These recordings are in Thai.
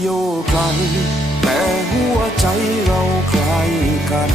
อยู่ไกล แต่หัวใจเราใกล้กัน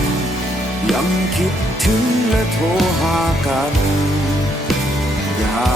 ยังคิดถึงและโทรหากันอย่า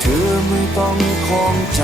เธอไม่ต้องคลองใจ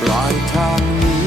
ปลายทางนี้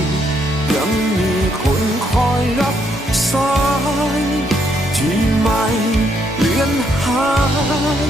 ยังมีคนคอยรับสายที่ไม่เลือนหาย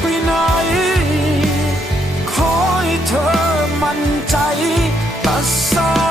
ไปไหน ขอให้เธอมั่นใจ ตั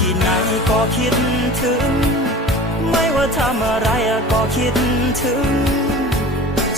ที่ไหนก็คิดถึง ไม่ว่าทำอะไรก็คิดถึง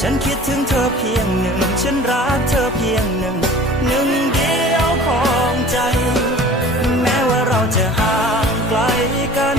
ฉันคิดถึงเธอเพียงหนึ่ง ฉันรักเธอเพียงหนึ่ง หนึ่งเดียวของใจ แม้ว่าเราจะห่างไกลกัน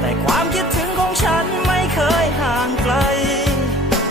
แต่ความคิดถึงของฉันไม่เคยห่างไกล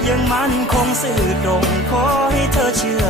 ยังมันคงสื่อตรงขอให้เธอเชื่อ